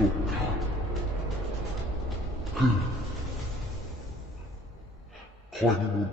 สุดคือคอยนิมูล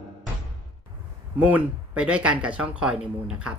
มูลไปด้วยกันกับช่องคอยในมูลนะครับ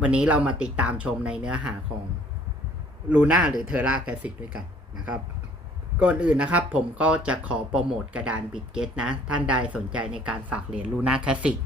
วันนี้เรามาติดตามชมในเนื้อหาของลูน่าหรือเทอร่าแคสิกด้วยกันนะครับ ก่อนอื่นนะครับ ผมก็จะขอโปรโมทกระดานบิตเกตนะ ท่านใดสนใจในการฝากเหรียญลูน่าแคสิก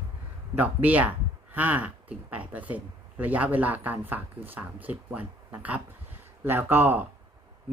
ดอกเบี้ย 5-8%ระยะเวลาการฝากคือ 30 วันนะครับ แล้วก็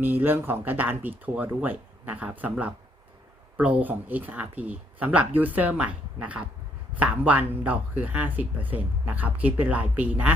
มีเรื่องของกระดานบิดทัวร์ด้วยนะครับสำหรับโปรของ XRP สำหรับยูเซอร์ใหม่นะครับ3วันดอกคือ 50%นะครับ คิดเป็นรายปีนะ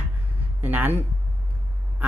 ดังนั้น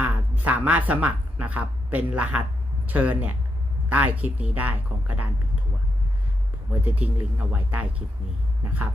าสามารถสมัครนะครับ เป็นรหัสเชิญเนี่ย ใต้คลิปนี้ได้ของกระดานปิดทัวร์ผมก็จะทิ้งลิงก์เอาไว้ใต้คลิปนี้นะครับ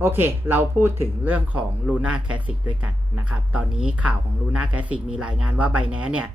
โอเค เราพูดถึงเรื่องของ Luna Classic ด้วยกันนะครับ ตอนนี้ข่าวของ Luna Classic มีรายงานว่า Binance เนี่ย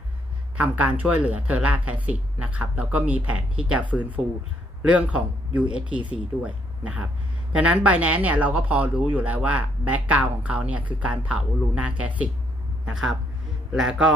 ทำการช่วยเหลือ Terra Classic นะครับ แล้วก็มีแผนที่จะฟื้นฟูเรื่องของ USTC ด้วยนะครับดังนั้น Binance เนี่ยเราก็พอรู้อยู่แล้วว่าแบ็กกราวของเขาเนี่ยคือการเผา Luna Classic นะครับ แล้วก็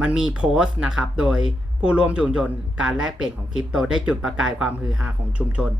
มันมีโพสต์นะครับ โดยผู้ร่วมชุมชนการแลกเปลี่ยนของคริปโต ได้จุดประกายความฮือฮาของชุมชน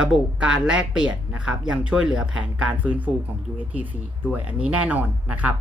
ระบุการแลกเปลี่ยนนะครับ ยังช่วยเหลือแผนการฟื้นฟูของ USTC ด้วยอันนี้แน่นอนนะครับ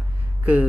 คือ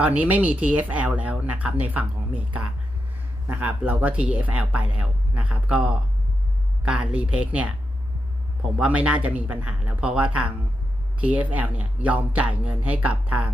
ตอนนี้ไม่มี TFL แล้วนะครับ ในฝั่งของอเมริกานะครับ เราก็ TFL ไปแล้วนะครับ ก็การรีเพกเนี่ย ผมว่าไม่น่าจะมีปัญหาแล้ว เพราะว่าทาง TFL เนี่ย ยอมจ่ายเงินให้กับทาง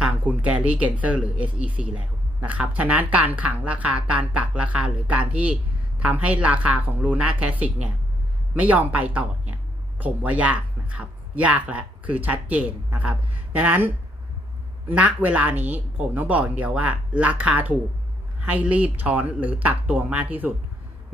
ทางคุณแกรี่เกนเซอร์หรือ SEC แล้วนะครับ ฉะนั้นการขังราคาการกักราคาหรือการที่ทำให้ราคาของ Luna Classic เนี่ย ไม่ยอมไปต่อเนี่ย ผมว่ายากนะครับ ยากแล้วคือชัดเจนนะครับ ดังนั้น ณเวลานี้ผมต้องบอกอย่างเดียวว่า ราคาถูกให้รีบช้อนหรือตักตวงมากที่สุด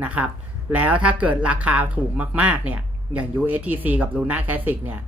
นะครับ แล้วถ้าเกิดราคาถูกมากๆเนี่ย อย่าง USTC กับ Luna Classic เนี่ย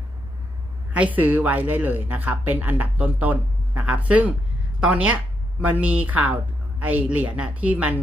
ให้ซื้อไว้เลยเลยนะครับ เป็นอันดับต้นๆนะครับ ซึ่งตอนนี้มันมีข่าวไอเหรียญน่ะที่มัน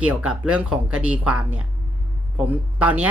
เกี่ยวกับเรื่องของคดีความเนี่ย ผมตอนนี้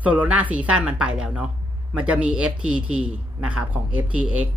โซโลนาซีซั่นมันไปแล้วเนาะมันจะมี FTT นะครับของ FTX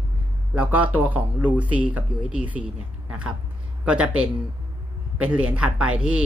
แล้วก็ตัวของ Lucy กับ USDC เนี่ยนะครับ ก็จะเป็นเป็นเหรียญถัดไปที่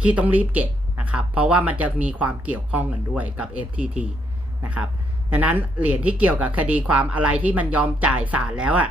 ที่ต้องรีบเก็บนะครับ เพราะว่ามันจะมีความเกี่ยวข้องกันด้วยกับ FTT นะครับดังนั้นเหรียญที่เกี่ยวกับคดีความอะไรที่มันยอมจ่ายศาลแล้วอะ่ะ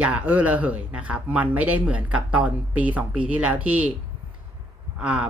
อย่าเออระเหยนะครับ มันไม่ได้เหมือนกับตอนปีสองปีที่แล้วที่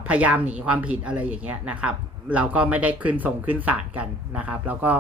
พยายามหนีความผิดอะไรอย่างเงี้ยนะครับ เราก็ไม่ได้ขึ้นส่งขึ้นศาลกันนะครับ แล้วก็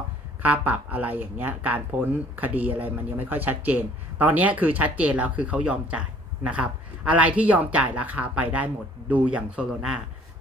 ค่าปรับอะไรอย่างเงี้ย การพ้นคดีอะไรมันยังไม่ค่อยชัดเจน ตอนนี้คือชัดเจนแล้วคือเขายอมจ่ายนะครับ อะไรที่ยอมจ่ายราคาไปได้หมดดูอย่างโซโลนา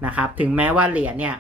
นะครับ ถึงแม้ว่าเหรียญเนี่ย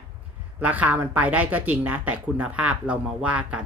ราคามันไปได้ก็จริงนะ แต่คุณภาพเรามาว่ากัน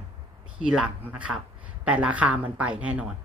ทีหลังนะครับ แต่ราคามันไปแน่นอน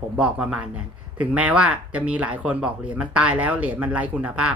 ผมบอกประมาณนั้น ถึงแม้ว่าจะมีหลายคนบอกเหรียญมันตายแล้วเหรียญมันไร้คุณภาพ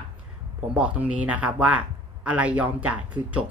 ผมบอกตรงนี้นะครับว่าอะไรยอมจ่ายคือจบ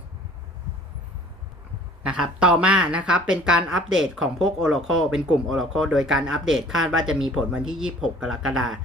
นะครับ ต่อมานะครับเป็นการอัปเดตของพวก Oracle เป็นกลุ่ม Oracle โดยการอัปเดตคาดว่าจะมีผลวันที่ 26 กรกฎาคม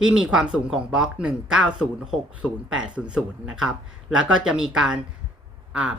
ที่มีความสูงของบล็อก 1906080นะครับ แล้วก็จะมีการ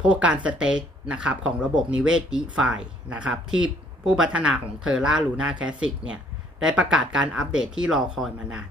พวกการสเต็กนะครับของระบบนิเวศ DeFi นะครับ ที่ผู้พัฒนาของ Terra Luna Classic เนี่ยได้ประกาศการอัปเดตที่รอคอยมานาน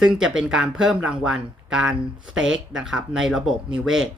ซึ่งจะเป็นการเพิ่มรางวัลการสเต็กนะครับในระบบนิเวศ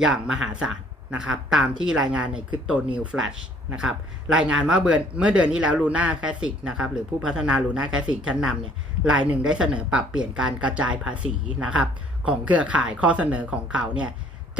อย่างมหาศาล นะครับตามที่รายงานใน Crypto New Flash นะครับรายงานว่าเดือนเมื่อเดือนที่แล้ว Luna Classic นะครับหรือผู้พัฒนา Luna Classic ชั้นนำเนี่ยรายหนึ่งได้เสนอปรับเปลี่ยนการกระจายภาษีนะครับของเครือข่ายข้อเสนอของเขาเนี่ย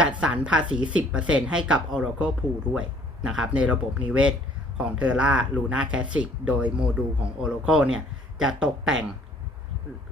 จัดสรรภาษี 10%ให้กับ Oracle Pool ด้วยนะครับในระบบนิเวศของ Terra Luna Classic โดยโมดูลของ Oracle เนี่ยจะตกแต่ง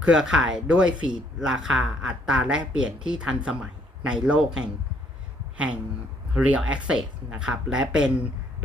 เครือข่ายด้วยฟีดราคาอัตราแลกเปลี่ยนที่ทันสมัยในโลกแห่งแห่ง Real Access นะครับ และเป็น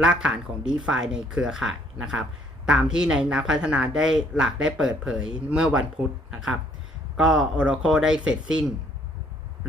รากฐานของ DeFi ในเครือข่ายนะครับ ตามที่ในนักพัฒนาได้หลักได้เปิดเผยเมื่อวันพุธนะครับ ก็ Oracle ได้เสร็จสิ้น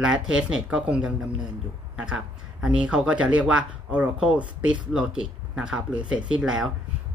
และ Testnet ก็คงยังดำเนินอยู่นะครับ อันนี้เขาก็จะเรียกว่า Oracle Speed Logic นะครับ หรือเสร็จสิ้นแล้ว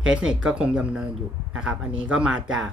Testnet ก็คงดำเนินอยู่นะครับ อันนี้ก็มาจาก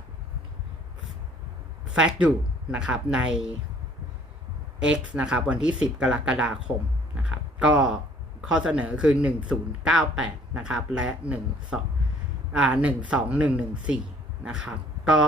Fact อยู่นะครับใน X นะครับ วันที่ 10 กรกฎาคม นะครับ ก็ข้อเสนอคือ 1098 นะครับ และ 12อ่า12114 นะครับ ก็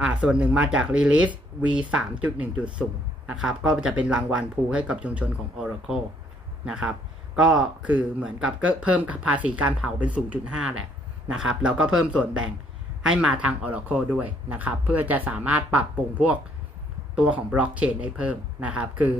อ่าส่วนหนึ่งมาจาก Release V 3.1.0 นะครับ ก็จะเป็นรางวัลภูให้กับชุมชนของ Oracle นะครับ ก็คือเหมือนกับก็เพิ่มภาษีการเผาเป็น 0.5 แหละนะครับ แล้วก็เพิ่มส่วนแบ่งให้มาทาง Oracle ด้วยนะครับ เพื่อจะสามารถปรับปรุงพวกตัวของบล็อกเชนได้เพิ่มนะครับ คือ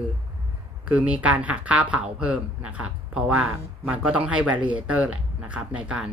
คือมีการหักค่าเผาเพิ่มนะครับ เพราะว่ามันก็ต้องให้ validator แหละนะครับ ในการ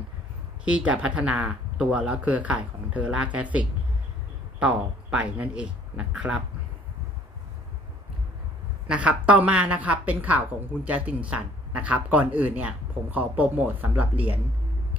ที่จะพัฒนาตัวและเครือข่ายของเทอร่าแคสสิกต่อไปนั่นเองนะครับนะครับ ต่อมานะครับเป็นข่าวของคุณจัสตินสันนะครับ ก่อนอื่นเนี่ย ผมขอโปรโมทสำหรับเหรียญ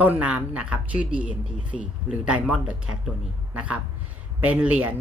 ต้นน้ำนะครับ ชื่อ DMTC หรือ Diamond the Cat ตัวนี้นะครับ เป็นเหรียญ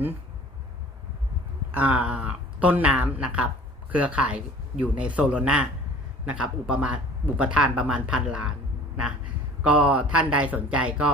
ต้นน้ำนะครับ เครือข่ายอยู่ในโซโลนานะครับอุปมาอุปทานประมาณพันล้านนะก็ท่านใดสนใจก็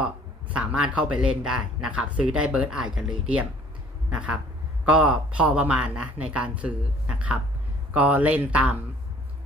สามารถเข้าไปเล่นได้นะครับ ซื้อได้เบิร์ดไอกับเรเดียมนะครับ ก็พอประมาณนะในการซื้อนะครับ ก็เล่นตาม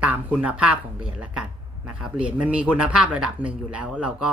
ตามคุณภาพของเหรียญละกันนะครับเหรียญมันมีคุณภาพระดับหนึ่งอยู่แล้ว เราก็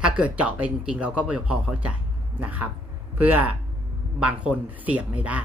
ถ้าเกิดเจาะไปจริงๆ เราก็พอเข้าใจนะครับ เพื่อบางคนเสี่ยงไม่ได้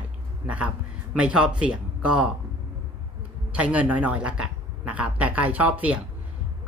นะครับ ไม่ชอบเสี่ยงก็ ใช้เงินน้อยๆละกันนะครับ แต่ใครชอบเสี่ยง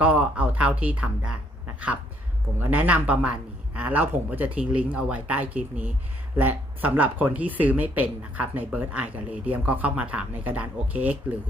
ก็เอาเท่าที่ทำได้นะครับ ผมก็แนะนำประมาณนี้นะแล้วผมก็จะทิ้งลิงก์เอาไว้ใต้คลิปนี้ และสำหรับคนที่ซื้อไม่เป็นนะครับใน Bird Eye กับ Radium ก็เข้ามาถามในกระดาน OKX หรือ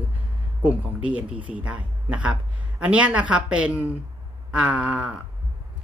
กลุ่มของ DNTC ได้นะครับ อันเนี้ยนะครับเป็นา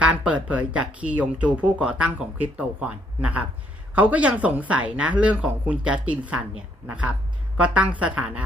การเปิดเผยจากคียงจูผู้ก่อตั้งของคริปโตคอนนะครับเขาก็ยังสงสัยนะเรื่องของคุณจัสตินซันเนี่ยนะครับ ก็ตั้งสถานะ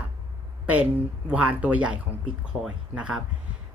เป็นวานตัวใหญ่ของบิตคอยนะครับ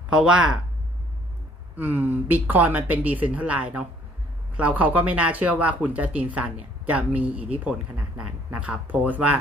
เพราะว่าบิตคอยมันเป็นดีเซนทัลไลน์เนาะเราเขาก็ไม่น่าเชื่อว่าคุณจัสตินซันเนี่ยจะมีอิทธิพลขนาดนั้นนะครับ โพสต์ว่า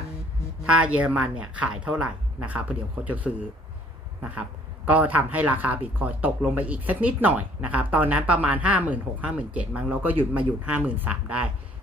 ถ้าเยอรมันเนี่ยขายเท่าไหร่นะครับเดี๋ยวเขาจะซื้อนะครับ ก็ทำให้ราคาบิตคอยตกลงไปอีกสักนิดหน่อยนะครับ ตอนนั้นประมาณ 5 6 0 0 0 5 7 0 0มั้งแล้วก็หยุดมาหยุด 53,000ได้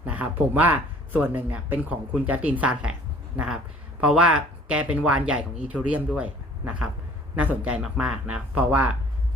นะครับ ผมว่าส่วนหนึ่งเนี่ยเป็นของคุณจัสตินซานแหละนะครับ เพราะว่า แกเป็นวานใหญ่ของอีเทเรียมด้วยนะครับ น่าสนใจมากๆนะ เพราะว่า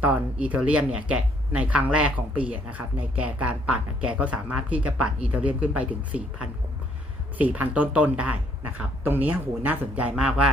ตอนอีเทเรียมเนี่ยแกในครั้งแรกของปีนะครับ ในแกการปั่นอะแกก็สามารถที่จะปั่นอีเทเรียมขึ้นไปถึง 4,000 4,000 ต้นๆได้นะครับ ตรงนี้โหน่าสนใจมากว่า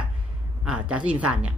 อ่าจัสตินซานเนี่ย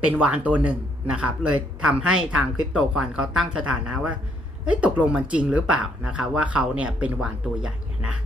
เป็นวานตัวหนึ่งนะครับ เลยทำให้ทางคริปโตควันเขาตั้งสถานะว่าตกลงมันจริงหรือเปล่านะครับ ว่าเขาเนี่ยเป็นวานตัวใหญ่นะ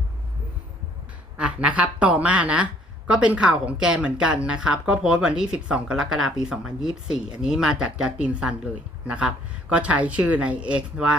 อะนะครับ ต่อมานะ ก็เป็นข่าวของแกเหมือนกันนะครับ ก็โพสต์วันที่ 12 กรกฎาคมปี 2024 อันนี้มาจากจัสตินซันเลยนะครับ ก็ใช้ชื่อใน X ว่า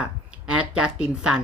at Justin Sun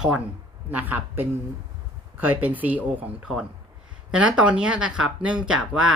Ton นะครับ เป็นเคยเป็น CEO ของ Ton ดังนั้นตอนนี้นะครับ เนื่องจากว่า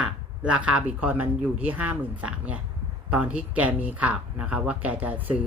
ราคาบิตคอยมันอยู่ที่ห้าหมื่นสามเนี่ยตอนที่แกมีข่าวนะครับ ว่าแกจะซื้อ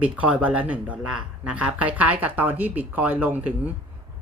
บิตคอยวันละหนึ่งดอลลาร์นะครับ คล้ายๆ กับตอนที่บิตคอยลงถึง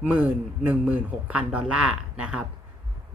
หมื่นหนึ่งหมื่นหกพันดอลลาร์นะครับ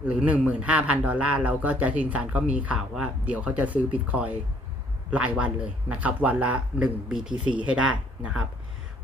หรือหนึ่งหมื่นห้าพันดอลลาร์แล้วก็จัสตินซันก็มีข่าวว่า เดี๋ยวเขาจะซื้อบิตคอยรายวันเลยนะครับ วันละหนึ่ง BTC ให้ได้นะครับ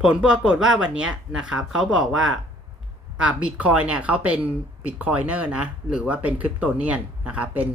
ผลปรากฏว่าวันนี้นะครับเขาบอกว่าอ่าบิตคอยเนี่ยเขาเป็นบิตคอยเนอร์นะ หรือว่าเป็นคริปโตเนียนนะครับ เป็น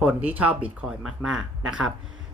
คนที่ชอบบิตคอยมาก ๆ นะครับ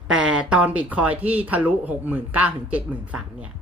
แต่ตอนบิตคอยที่ทะลุหกหมื่นเก้าถึงเจ็ดหมื่นสามเนี่ย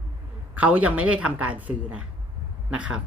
เขายังไม่ได้ทำการซื้อนะนะครับ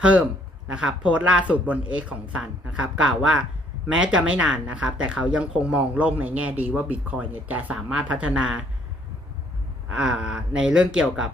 เพิ่ม นะครับโพสต์ล่าสุดบน X ของซันนะครับกล่าวว่าแม้จะไม่นานนะครับ แต่เขายังคงมองโลกในแง่ดีว่าบิตคอยเนี่ยจะสามารถพัฒนาอ่าในเรื่องเกี่ยวกับ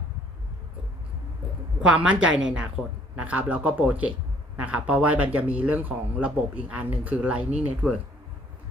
ความมั่นใจในอนาคตนะครับ แล้วก็โปรเจกต์นะครับ เพราะว่ามันจะมีเรื่องของระบบอีกอันหนึ่งคือ Lightning Network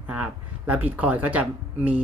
นะครับ แล้วบิตคอยก็จะมี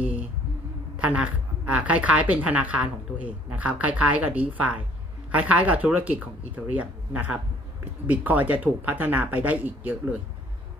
ธนาอ่าคล้ายๆ เป็นธนาคารของตัวเองนะครับ คล้ายๆ กับ d e f i คล้ายๆ กับธุรกิจของ Ethereum นะครับ บิตคอยจะถูกพัฒนาไปได้อีกเยอะเลย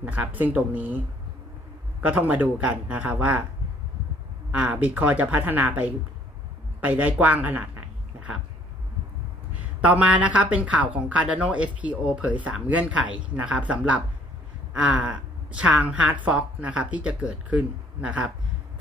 นะครับ ซึ่งตรงนี้ก็ต้องมาดูกันนะครับว่า อ่าบิตคอยจะพัฒนาไปไปได้กว้างขนาดไหนนะครับ ต่อมานะครับเป็นข่าวของ Cardano SPO เผย 3 เงื่อนไขนะครับสำหรับอ่าชางฮาร์ดฟ็อกนะครับที่จะเกิดขึ้นนะครับ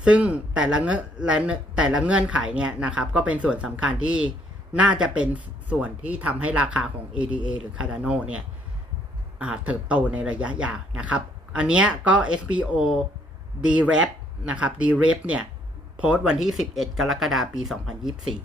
ซึ่งแต่ละเงื่อนและแต่ละเงื่อนไขเนี่ยนะครับ ก็เป็นส่วนสำคัญที่ น่าจะเป็นส่วนที่ทำให้ราคาของ ADA หรือ Cardano เนี่ยเติบโตในระยะยาวนะครับ อันนี้ก็ SPO DREP นะครับ DREP เนี่ย โพสต์วันที่ 11 กรกฎาคมปี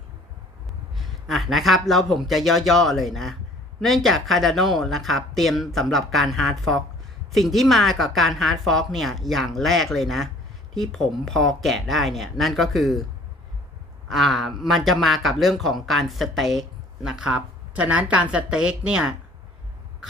2024อะนะครับ แล้วผมจะย่อ ๆ เลยนะ เนื่องจาก Cardano นะครับ เตรียมสำหรับการ Hard Fork สิ่งที่มากับการ Hard Fork เนี่ย อย่างแรกเลยนะ ที่ผมพอแกะได้เนี่ย นั่นก็คือ อ่ามันจะมากับเรื่องของการสเต็กนะครับ ฉะนั้นการสเต็กเนี่ย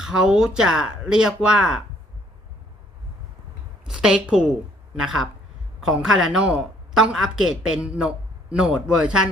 เขาจะเรียกว่าสเต็กพูนะครับ ของ Cardano ต้องอัปเกรดเป็นโหนดเวอร์ชัน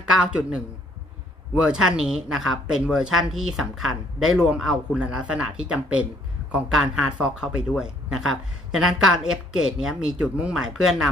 9.1 เวอร์ชันนี้นะครับ เป็นเวอร์ชันที่สำคัญ ได้รวมเอาคุณลักษณะที่จำเป็นของการ Hard Fork เข้าไปด้วยนะครับ ฉะนั้นการอัปเกรดเนี้ยมีจุดมุ่งหมายเพื่อน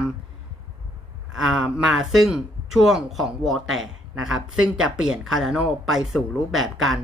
ำอมาซึ่ง ช่วงของวอลแต่นะครับ ซึ่งจะเปลี่ยน Cardano ไปสู่รูปแบบการ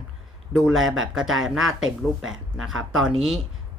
ดูแลแบบกระจายอำนาจเต็มรูปแบบนะครับ ตอนนี้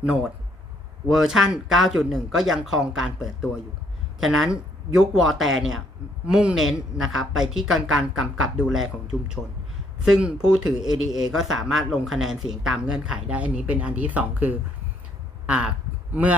โนดเวอร์ชัน9.1 ก็ยังครองการเปิดตัวอยู่ ฉะนั้นยุควอแต่เนี่ยมุ่งเน้นนะครับไปที่การการกำกับดูแลของชุมชน ซึ่งผู้ถือ ADA ก็สามารถลงคะแนนเสียงตามเงื่อนไขได้ อันนี้เป็นอันที่สองคืออ่าเมื่อ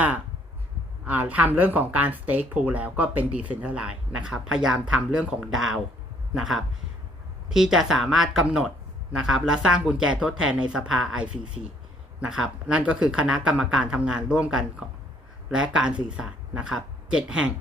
ทำเรื่องของการ stake pool แล้วก็เป็น decentralized นะครับ พยายามทำเรื่องของดาวนะครับ ที่จะสามารถกำหนดนะครับ และสร้างกุญแจทดแทนในสภา ICC นะครับ นั่นก็คือคณะกรรมการทำงานร่วมกันและการสื่อสารนะครับเจ็ดแห่ง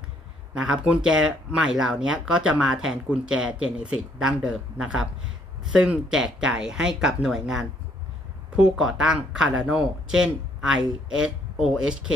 นะครับ กุญแจใหม่เหล่านี้ก็จะมาแทนกุญแจเจเนซิสดั้งเดิมนะครับ ซึ่งแจกจ่ายให้กับหน่วยงานผู้ก่อตั้ง Cardano เช่น ISOHK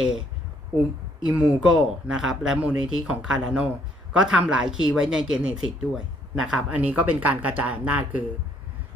i m u g o นะครับและมูลนิธิของ Cardano ก็ทำหลายคีย์ไว้ใน Genesis ด้วยนะครับอันนี้ก็เป็นการกระจายอำนาจคือ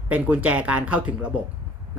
เป็นกุญแจการเข้าถึงระบบ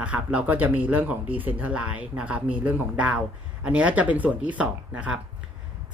นะครับเราก็จะมีเรื่องของ Decentralize นะครับมีเรื่องของดาว อันนี้จะเป็นส่วนที่2นะครับ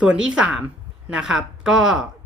ส่วนที่3นะครับก็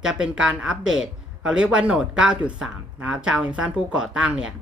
จะเป็นการอัปเดตเขาเรียกว่าโหนด 9.3 นะครับชาวอินซันผู้ก่อตั้งเนี่ย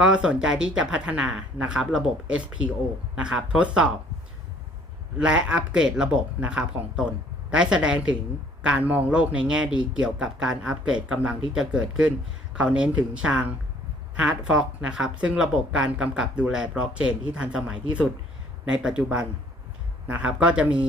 ก็สนใจที่จะพัฒนานะครับระบบ SPO นะครับทดสอบ และอัปเกรดระบบนะครับของตน ได้แสดงถึงการมองโลกในแง่ดีเกี่ยวกับการอัปเกรดกำลังที่จะเกิดขึ้น เขาเน้นถึงชาง Hard Fork นะครับ ซึ่งระบบการกำกับดูแลบล็อกเชนที่ทันสมัยที่สุดในปัจจุบันนะครับ ก็จะมี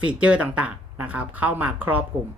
ฟีเจอร์ต่างๆนะครับ เข้ามาครอบคลุม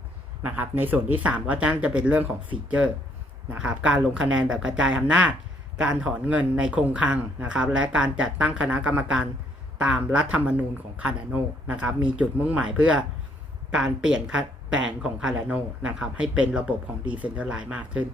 นะครับ ในส่วนที่ 3 ก็จะเป็นเรื่องของฟีเจอร์นะครับ การลงคะแนนแบบกระจายอำนาจ การถอนเงินในคงคลังนะครับ และการจัดตั้งคณะกรรมการ ตามรัฐธรรมนูญของคาร์ดาโนนะครับ มีจุดมุ่งหมายเพื่อการเปลี่ยนแปลงของคาร์ดาโนนะครับ ให้เป็นระบบของดีเซนเทอร์ไลน์มากขึ้น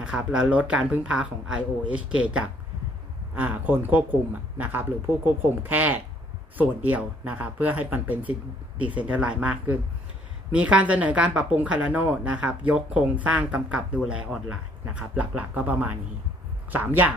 นะครับ และลดการพึ่งพาของ IOHK จากคนควบคุมนะครับ หรือผู้ควบคุมแค่ส่วนเดียวนะครับ เพื่อให้มันเป็นดีเซนเทอร์ไลน์มากขึ้น มีการเสนอการปรับปรุงคาร์โนนะครับ ยกโครงสร้างกำกับดูแลออนไลน์นะครับ หลักๆ ก็ประมาณนี้สามอย่าง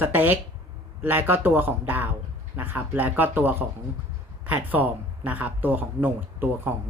สเต็กและก็ตัวของดาว นะครับ และก็ตัวของแพลตฟอร์มนะครับ ตัวของโนดตัวของ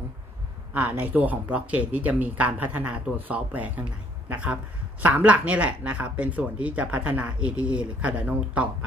อในตัวของบล็อกเชนที่จะมีการพัฒนาตัวซอฟต์แวร์ข้างในนะครับสามหลักนี่แหละนะครับ เป็นส่วนที่จะพัฒนา ATA หรือ Cardano ต่อไป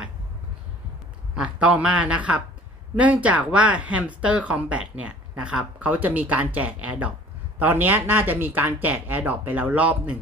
อะต่อมานะครับ เนื่องจากว่า Hamster Combat เนี่ยนะครับเขาจะมีการแจก AirDrop ตอนนี้น่าจะมีการแจก AirDrop ไปแล้วรอบหนึ่ง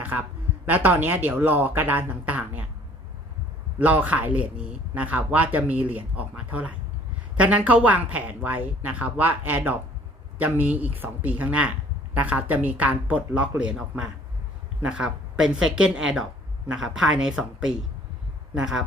นะครับ และตอนนี้เดี๋ยวรอกระดานต่างๆเนี่ย รอขายเหรียญนี้นะครับ ว่าจะมีเหรียญออกมาเท่าไหร่ฉะนั้นเขาวางแผนไว้นะครับว่า AirDrop จะมีอีก 2 ปีข้างหน้านะครับ จะมีการปลดล็อกเหรียญออกมานะครับ เป็น second AirDrop นะครับ ภายใน 2 ปีนะครับ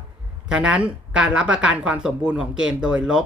ฉะนั้นการรับประกันความสมบูรณ์ของเกมโดยลบ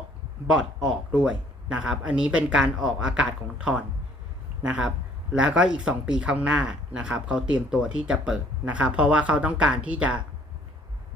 บอทออกด้วยนะครับ อันนี้เป็นการออกอากาศของทอนนะครับ แล้วก็อีก 2 ปีข้างหน้านะครับเขาเตรียมตัวที่จะเปิดนะครับ เพราะว่าเขาต้องการที่จะ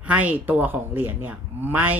ให้ตัวของเหรียญเนี่ยไม่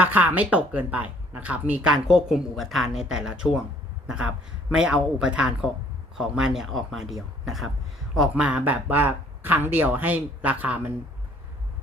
ราคาไม่ตกเกินไปนะครับ มีการควบคุมอุปทานในแต่ละช่วงนะครับ ไม่เอาอุปทานของของมันเนี่ยออกมาเดียวนะครับ ออกมาแบบว่าครั้งเดียวให้ราคามัน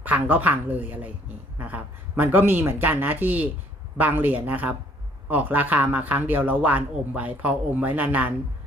พังก็พังเลยอะไรอย่างนี้นะครับ มันก็มีเหมือนกันนะที่บางเหรียญนะครับ ออกราคามาครั้งเดียวแล้ววานอมไว้ พออมไว้นานๆ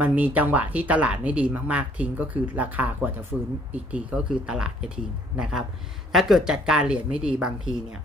มันมีจังหวะที่ตลาดไม่ดีมากๆ ทิ้งก็คือราคากว่าจะฟื้นอีกทีก็คือตลาดจะทิ้งนะครับ ถ้าเกิดจัดการเหรียญไม่ดีบางทีเนี่ย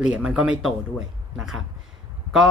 เหรียญมันก็ไม่โตด้วยนะครับ ก็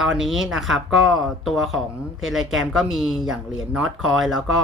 ตอนนี้นะครับก็ตัวของเทเลแกรมก็มีอย่างเหรียญนอตคอยแล้วก็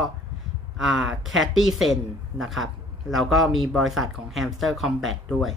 อ่าแคตตี้เซนนะครับแล้วก็มีบริษัทของ Hamster Combat ด้วย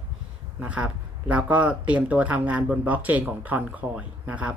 นะครับแล้วก็เตรียมตัวทำงานบนบล็อกเชนของ t o n c o i n นะครับ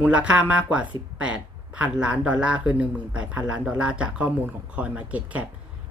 มูลค่ามากกว่า 18 พันล้านดอลลาร์คือ 18,000 ล้านดอลลาร์จากข้อมูลของ Coin Market Cap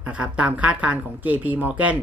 นะครับตามคาดการณ์ของ JP Morgan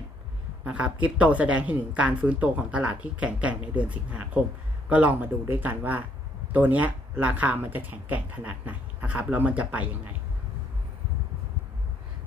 นะครับคริปโตแสดงให้ถึงการฟื้นตัวของตลาดที่แข็งแกร่งในเดือนสิงหาคม ก็ลองมาดูด้วยกันว่า ตัวนี้ราคามันจะแข็งแกร่งขนาดไหนนะครับแล้วมันจะไปยังไง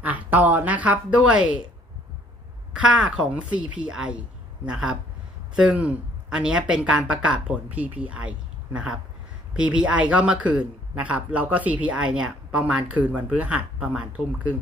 อะต่อนะครับด้วยค่าของ CPI นะครับ ซึ่งอันนี้เป็นการประกาศผล PPI นะครับ PPI ก็เมื่อคืนนะครับเราก็ CPI เนี่ยประมาณคืนวันพฤหัสประมาณทุ่มครึ่ง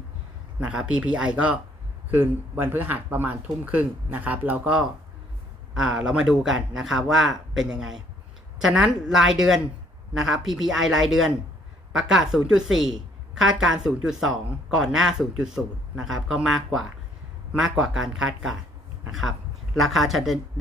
นะครับ PPI ก็คืนวันพฤหัสประมาณทุ่มครึ่งนะครับ แล้วก็อ่าเรามาดูกันนะครับว่าเป็นยังไง ฉะนั้นรายเดือนนะครับ PPI รายเดือนประกาศ 0.4 คาดการณ์0.2 ก่อนหน้า 0.0 นะครับ ก็มากกว่ามากกว่าการคาดการณ์นะครับ ราคา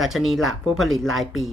ดัชนีหลักผู้ผลิตรายปี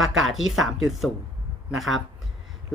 ประกาศที่ 3.0 นะครับ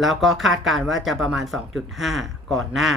แล้วก็คาดการณ์ว่าจะประมาณ 2.5 ก่อนหน้า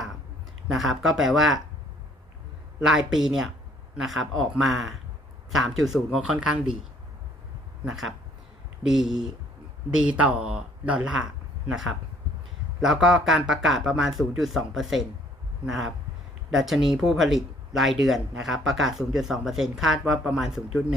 2.3 นะครับ ก็แปลว่า รายปีเนี่ยนะครับ ออกมา 3.0 ก็ค่อนข้างดีนะครับ ดีดีต่อดอลลาร์นะครับ แล้วก็การประกาศประมาณ 0.2%นะครับ ดัชนีผู้ผลิตรายเดือนนะครับ ประกาศ 0.2%คาดว่าประมาณ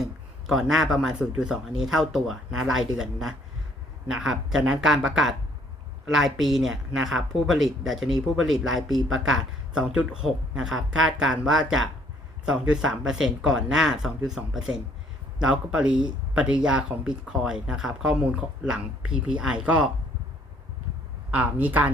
0.1 ก่อนหน้าประมาณ 0.2 อันนี้เท่าตัวนะรายเดือนนะ นะครับฉะนั้นการประกาศรายปีเนี่ยนะครับผู้ผลิตดัชนีผู้ผลิตรายปีประกาศ 2.6 นะครับคาดการว่าจะ 2.3%ก่อนหน้า 2.2%แล้วก็ปริปฏิยาของ Bitcoin นะครับ ข้อมูลหลัง PPI ก็มีการ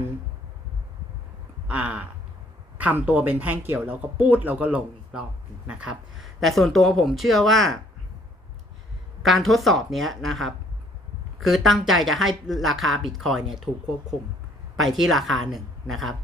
ทำตัวเป็นแท่งเกี่ยว แล้วก็ปูดแล้วก็ลงอีกรอบนะครับ แต่ส่วนตัวผมเชื่อว่า การทดสอบเนี้ยนะครับ คือตั้งใจจะให้ราคาบิตคอยเนี่ยถูกควบคุมไปที่ราคาหนึ่งนะครับ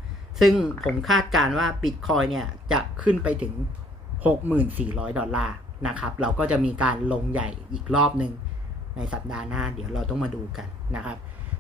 ซึ่งผมคาดการว่าบิตคอยเนี่ยจะขึ้นไปถึง 6,400 ดอลลาร์นะครับ เราก็จะมีการลงใหญ่อีกรอบหนึ่งในสัปดาห์หน้า เดี๋ยวเราต้องมาดูกันนะครับ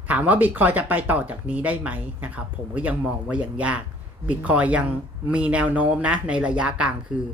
ถามว่าบิตคอยจะไปต่อจากนี้ได้ไหมนะครับ ผมก็ยังมองว่ายังยากบิตคอยยังมีแนวโน้มนะ ในระยะกลางคือ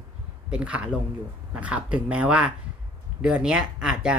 เป็นขาลงอยู่นะครับ ถึงแม้ว่าเดือนนี้อาจจะ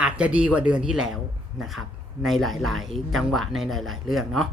อาจจะดีกว่าเดือนที่แล้วนะครับ ในหลาย ๆ จังหวะในหลาย ๆ เรื่องเนาะ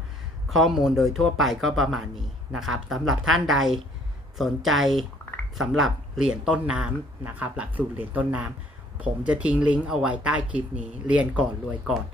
ข้อมูลโดยทั่วไปก็ประมาณนี้นะครับสำหรับท่านใดสนใจสำหรับเหรียญต้นน้ำนะครับ หลักสูตรเหรียญต้นน้ำผมจะทิ้งลิงก์เอาไว้ใต้คลิปนี้เรียนก่อนรวยก่อน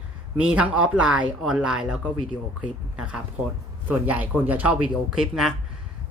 มีทั้งออฟไลน์ออนไลน์แล้วก็วิดีโอคลิปนะครับคนส่วนใหญ่คนจะชอบวิดีโอคลิปนะ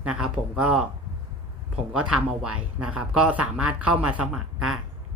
นะครับ ผมก็ผมก็ทำเอาไว้นะครับ ก็สามารถเข้ามาสมัครได้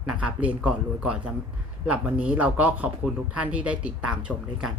นะครับ เรียนก่อนรวยก่อนสำ หรับวันนี้เราก็ขอบคุณทุกท่านที่ได้ติดตามชมด้วยกัน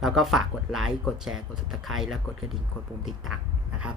แล้วก็ฝากกดไลค์กดแชร์ กด subscribe และกดกระดิ่งกดปุ่มติดตามนะครับ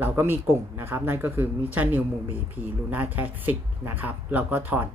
เราก็มีกลุ่มนะครับ นั่นก็คือ Mission New Moon BP Luna Cash 10นะครับ เราก็ถอน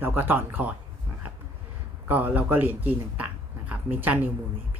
เราก็ถอนคอยนะครับ ก็เราก็เหรียญจีนต่างๆนะครับ Mission New Moon BP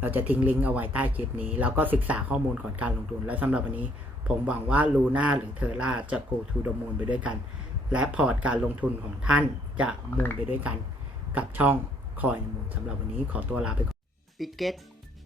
เราจะทิ้งลิงก์เอาไว้ใต้คลิปนี้แล้วก็ศึกษาข้อมูลก่อนการลงทุน และสำหรับวันนี้ ผมหวังว่าลูน่าหรือเทอร่าจะ go to the moon ไปด้วยกัน และพอร์ตการลงทุนของท่านจะมูลไปด้วยกันกับช่องคอยมูลสำหรับวันนี้ขอตัวลาไปก่อนปิกเก็ต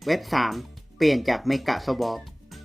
เว็บ 3 เปลี่ยนจากเมกะสวอป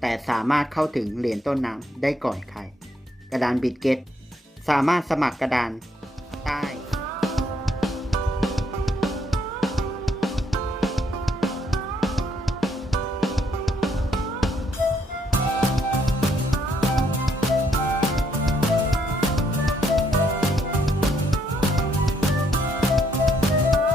แต่สามารถเข้าถึงเหรียญต้นน้ำได้ก่อนใคร กระดานบิตเก็ตสามารถสมัครกระดานใต้